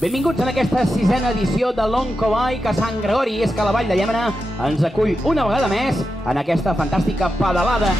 Benvinguts en aquesta sisena edició de l'Onco Bike a Sant Gregori. És que la Vall de Llémena ens acull una vegada més en aquesta fantàstica pedalada.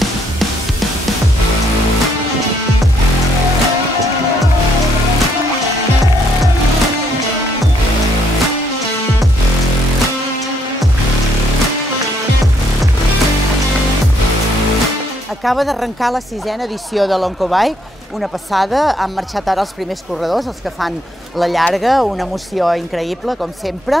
Acaba d'arrencar la sisena edició de l'Oncobike, una passada, han marxat ara els primers corredors, els que fan la llarga, una emoció increïble, com sempre,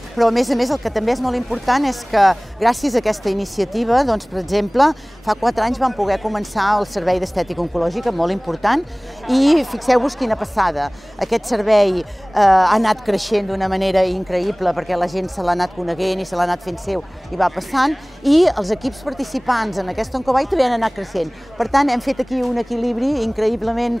però a més a més el que també és molt important és que gràcies a aquesta iniciativa, doncs, per exemple, fa quatre anys vam poder començar el servei d'estètica oncològica, molt important, i fixeu-vos quina passada. Aquest servei eh, ha anat creixent d'una manera increïble perquè la gent se l'ha anat coneguent i se l'ha anat fent seu i va passant, i els equips participants en aquest Oncobike també han anat creixent. Per tant, hem fet aquí un equilibri increïblement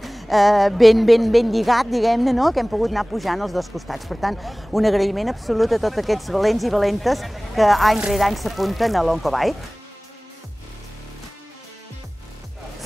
eh, ben, ben, ben lligat, diguem-ne, no? que hem pogut anar pujant els dos costats. Per tant, un agraïment absolut a tots aquests valents i valentes que any rere any s'apunten a l'Oncobike.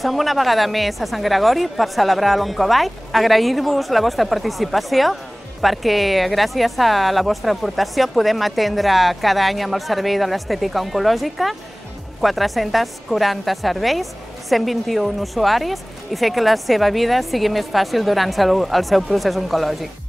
Som una vegada més a Sant Gregori per celebrar l'Oncobike, agrair-vos la vostra participació perquè gràcies a la vostra aportació podem atendre cada any amb el servei de l'estètica oncològica 440 serveis, 121 usuaris i fer que la seva vida sigui més fàcil durant el seu procés oncològic.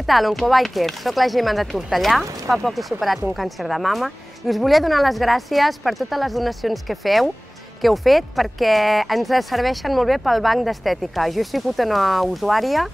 Què tal, Oncobikers? Soc la Gemma de Tortellà, fa poc he superat un càncer de mama i us volia donar les gràcies per totes les donacions que feu, que heu fet, perquè ens serveixen molt bé pel banc d'estètica. Jo he sigut una usuària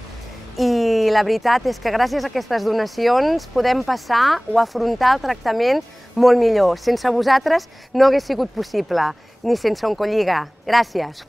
i la veritat és que gràcies a aquestes donacions podem passar o afrontar el tractament molt millor. Sense vosaltres no hagués sigut possible, ni sense Oncolliga. Gràcies.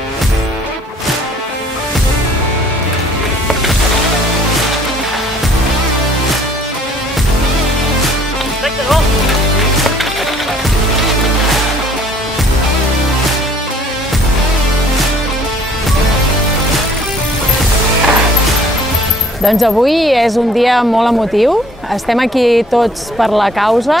Doncs avui és un dia molt emotiu, estem aquí tots per la causa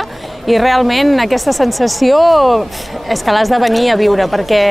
i realment aquesta sensació és que l'has de venir a viure perquè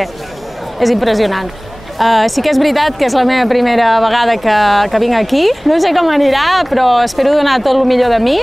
és impressionant. Uh, sí que és veritat que és la meva primera vegada que, que vinc aquí, no sé com anirà, però espero donar tot el millor de mi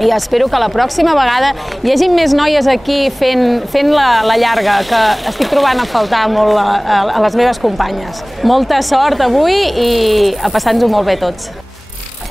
i espero que la pròxima vegada hi hagi més noies aquí fent, fent la, la llarga, que estic trobant a faltar molt a, a, a les meves companyes. Molta sort avui i a passar-nos-ho molt bé tots.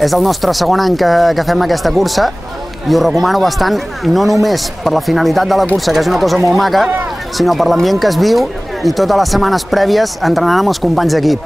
És el nostre segon any que, que fem aquesta cursa i ho recomano bastant, no només per la finalitat de la cursa, que és una cosa molt maca, sinó per l'ambient que es viu i totes les setmanes prèvies entrenant amb els companys d'equip,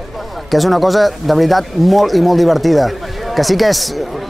que és una cosa de veritat molt i molt divertida, que sí que és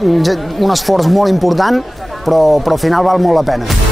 un esforç molt important, però, però al final val molt la pena.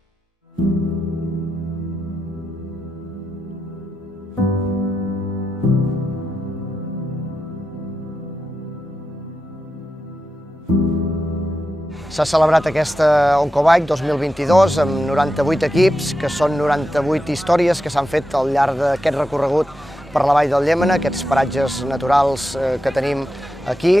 S'ha celebrat aquesta Oncobike 2022 amb 98 equips, que són 98 històries que s'han fet al llarg d'aquest recorregut per la Vall del Llémena, aquests paratges naturals eh, que tenim aquí,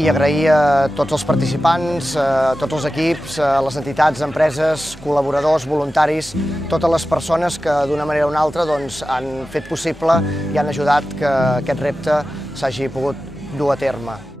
i agrair a tots els participants, a tots els equips, a les entitats, empreses, col·laboradors, voluntaris, totes les persones que d'una manera o una altra doncs, han fet possible i han ajudat que aquest repte s'hagi pogut dur a terme.